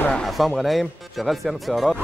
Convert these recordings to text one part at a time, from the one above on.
أنا عصام غنايم شغال صيانة سيارات.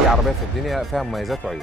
أي عربية في الدنيا فيها مميزات وعيوب.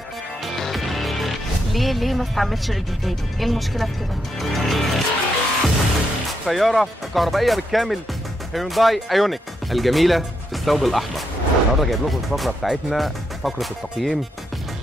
ليه ليه ما استعملش رجلتين إيه المشكلة في كده؟ سيارة كهربائية بالكامل هيونداي آيونيك. الجميلة في الثوب الأحمر. النهارده جايب لكم الفقرة بتاعتنا فقرة التقييم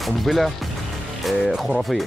قنبلة خرافية.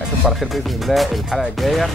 اشوفكم على خير بإذن الله الحلقة الجاية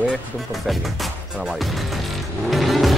ودمتم سالمين السلام عليكم.